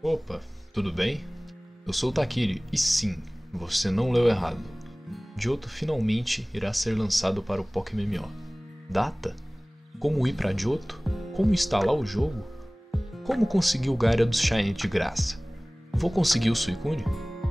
Opa, tudo bem? Eu sou o Takiri e sim, você não leu errado. Johto finalmente irá ser lançado para o Pokémon MMO. Data? Como ir para Johto? Como instalar o jogo? Como conseguir o Gaia dos Shine de graça? Vou conseguir o Suicune?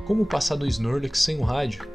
Como passar do Snorlax sem o rádio?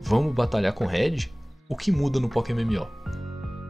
Vamos batalhar com Red? O que muda no Pokémon MMO?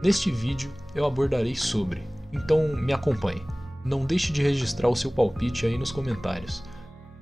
Neste vídeo eu abordarei sobre, então me acompanhe. Não deixe de registrar o seu palpite aí nos comentários.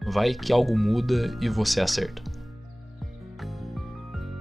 Vai que algo muda e você acerta.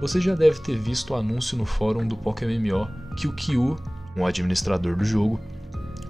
Você já deve ter visto o anúncio no fórum do Pokémon MMO que o Kyu, um administrador do jogo,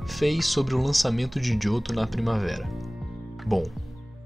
fez sobre o lançamento de Johto na primavera. Bom,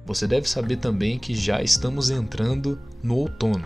você deve saber também que já estamos entrando no outono.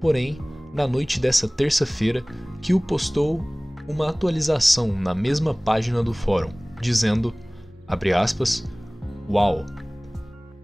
Porém, na noite dessa terça-feira, Kyu postou uma atualização na mesma página do fórum, dizendo, abre aspas, Uau!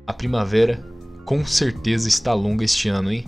A primavera com certeza está longa este ano, hein?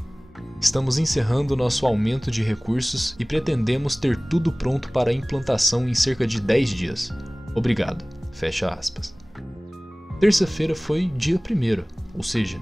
Estamos encerrando nosso aumento de recursos e pretendemos ter tudo pronto para implantação em cerca de 10 dias. Obrigado. Fecha aspas. Terça-feira foi dia 1, ou seja,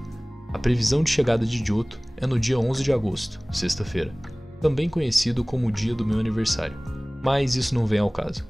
a previsão de chegada de Johto é no dia 11 de agosto, sexta-feira, também conhecido como o dia do meu aniversário, mas isso não vem ao caso.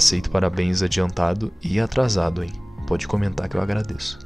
Aceito parabéns adiantado e atrasado, hein? Pode comentar que eu agradeço.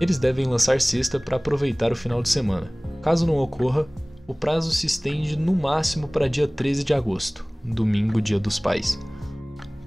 Eles devem lançar sexta para aproveitar o final de semana. Caso não ocorra, o prazo se estende no máximo para dia 13 de agosto, domingo, dia dos pais.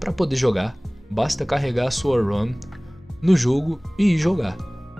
Para poder jogar, basta carregar a sua ROM no jogo e ir jogar.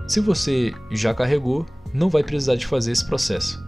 Se você já carregou, não vai precisar de fazer esse processo.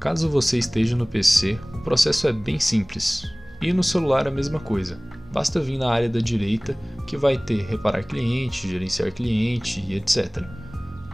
Caso você esteja no PC, o processo é bem simples. E no celular a mesma coisa. Basta vir na área da direita que vai ter reparar cliente, gerenciar cliente e etc.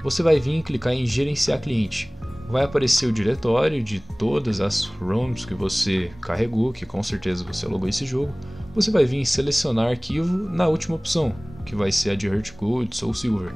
Você vai vir e clicar em gerenciar cliente. Vai aparecer o diretório de todas as ROMs que você carregou, que com certeza você logou esse jogo. Você vai vir em selecionar arquivo na última opção, que vai ser a de Heart Gold ou Silver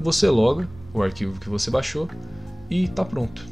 você loga o arquivo que você baixou e tá pronto.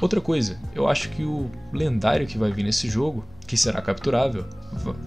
Outra coisa, eu acho que o lendário que vai vir nesse jogo, que será capturável,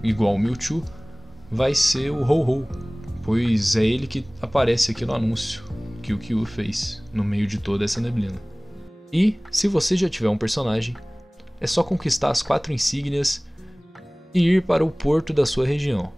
igual o Mewtwo, vai ser o Ho-Ho, pois é ele que aparece aqui no anúncio que o Kyu fez no meio de toda essa neblina. E, se você já tiver um personagem, é só conquistar as quatro insígnias e ir para o porto da sua região.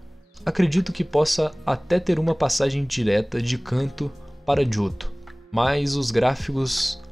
Acredito que possa até ter uma passagem direta de canto para Johto, mas os gráficos,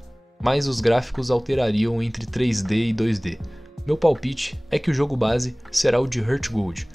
mas os gráficos alterariam entre 3D e 2D. Meu palpite é que o jogo base será o de Heart Gold,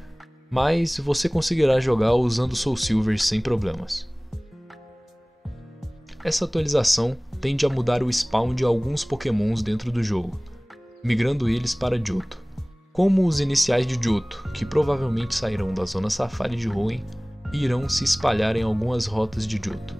mas você conseguirá jogar usando Soul Silver sem problemas. Essa atualização tende a mudar o spawn de alguns pokémons dentro do jogo, migrando eles para Johto. Como os iniciais de Johto, que provavelmente sairão da zona safari de Hoenn e irão se espalhar em algumas rotas de Johto.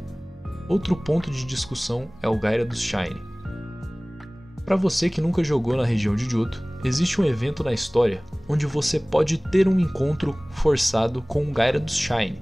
Outro ponto de discussão é o Gaira dos Shine. Para você que nunca jogou na região de Johto, existe um evento na história onde você pode ter um encontro forçado com o Gaira dos Shine.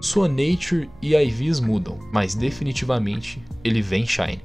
Sua nature e IVs mudam, mas definitivamente ele vem Shine.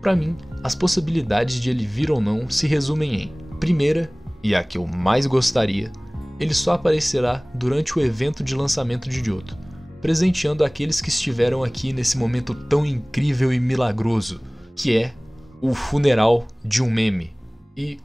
Para mim, as possibilidades de ele vir ou não se resumem em: primeira, e a que eu mais gostaria, ele só aparecerá durante o evento de lançamento de Johto presenteando aqueles que estiveram aqui nesse momento tão incrível e milagroso, que é o funeral de um meme e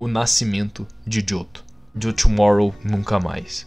o nascimento de Johto. De Tomorrow Nunca Mais.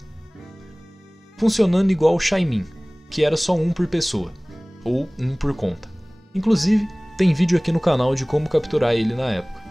Funcionando igual o Shaimin, que era só um por pessoa, ou um por conta. Inclusive, tem vídeo aqui no canal de como capturar ele na época.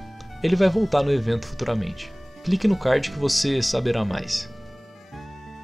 Ele vai voltar no evento futuramente. Clique no card que você saberá mais.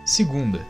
Segunda,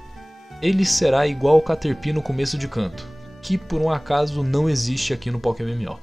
ele será igual ao Caterpie no começo de canto, que por um acaso não existe aqui no Pokémon MMO.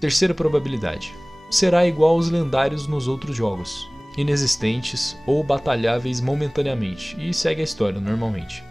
Terceira probabilidade, será igual aos lendários nos outros jogos, inexistentes ou batalháveis momentaneamente, e segue a história normalmente.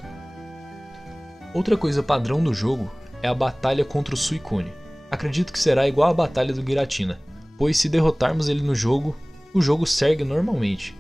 Outra coisa padrão do jogo é a batalha contra o Suicune. Acredito que será igual à batalha do Giratina, pois se derrotarmos ele no jogo, o jogo segue normalmente.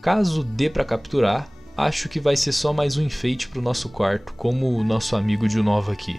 Caso dê para capturar, acho que vai ser só mais um enfeite pro nosso quarto, como o nosso amigo de Nova aqui.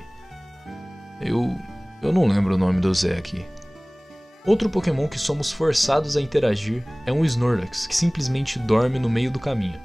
Eu. eu não lembro o nome do Zé aqui. Outro Pokémon que somos forçados a interagir é um Snorlax, que simplesmente dorme no meio do caminho.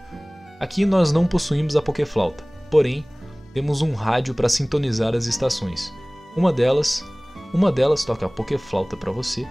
Aqui nós não possuímos a Pokéflauta, porém, temos um rádio para sintonizar as estações. Uma delas, uma delas toca a Pokéflauta para você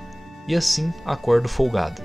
e assim acordo folgado.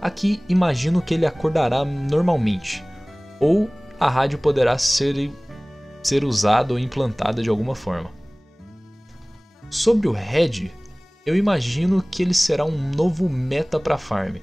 Aqui imagino que ele acordará normalmente, ou a rádio poderá ser, ser usada ou implantada de alguma forma. Sobre o Red, eu imagino que ele será um novo meta para farm,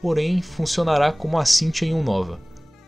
porém funcionará como a Cynthia em um Nova,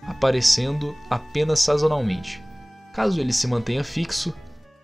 aparecendo apenas sazonalmente. Caso ele se mantenha fixo,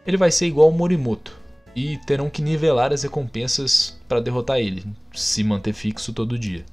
ele vai ser igual ao Morimoto, e terão que nivelar as recompensas para derrotar ele, se manter fixo todo dia.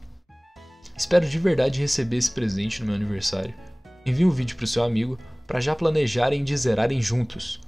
Espero de verdade receber esse presente no meu aniversário. Envie um vídeo para o seu amigo para já planejarem de zerarem juntos.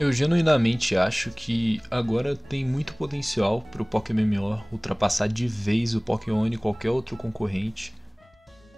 Eu genuinamente acho que agora tem muito potencial para o Pokémon ultrapassar de vez o Pokémon e qualquer outro concorrente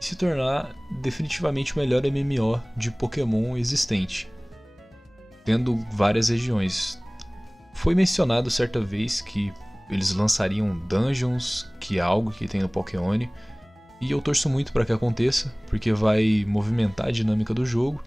e se tornar definitivamente o melhor MMO de Pokémon existente, tendo várias regiões. Foi mencionado certa vez que eles lançariam dungeons, que é algo que tem no Pokémon, e eu torço muito para que aconteça, porque vai movimentar a dinâmica do jogo,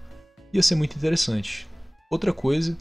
e ia ser muito interessante. Outra coisa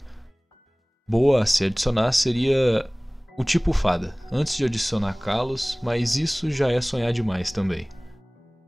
boa a se adicionar seria o tipo fada, antes de adicionar Kalos, mas isso já é sonhar demais também.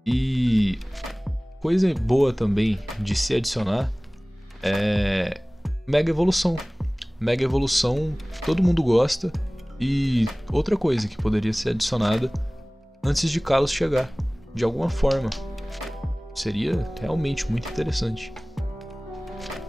E coisa boa também de se adicionar é Mega Evolução. Mega Evolução todo mundo gosta e outra coisa que poderia ser adicionada antes de Kalos chegar, de alguma forma. Seria realmente muito interessante.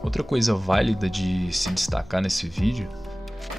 Outra coisa válida de se destacar nesse vídeo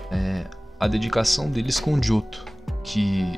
é a dedicação deles com Johto, que,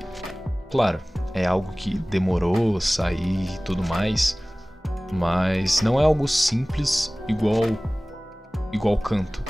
claro, é algo que demorou sair e tudo mais, mas não é algo simples igual igual canto.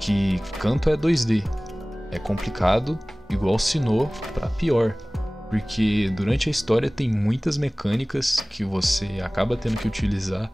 Que canto é 2D. É complicado igual Sinnoh para pior, porque durante a história tem muitas mecânicas que você acaba tendo que utilizar.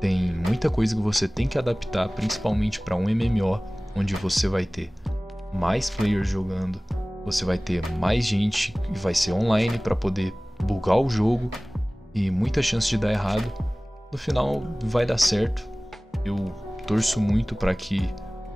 Tem muita coisa que você tem que adaptar, principalmente para um MMO onde você vai ter mais players jogando, você vai ter mais gente e vai ser online para poder bugar o jogo e muita chance de dar errado. No final vai dar certo. Eu torço muito para que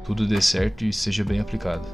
tudo dê certo e seja bem aplicado.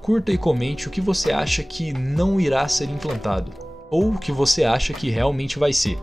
Curta e comente o que você acha que não irá ser implantado ou o que você acha que realmente vai ser.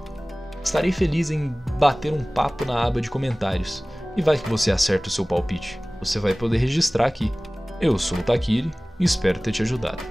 Estarei feliz em bater um papo na aba de comentários e vai que você acerta o seu palpite. Você vai poder registrar aqui. Eu sou o Takiri e espero ter te ajudado.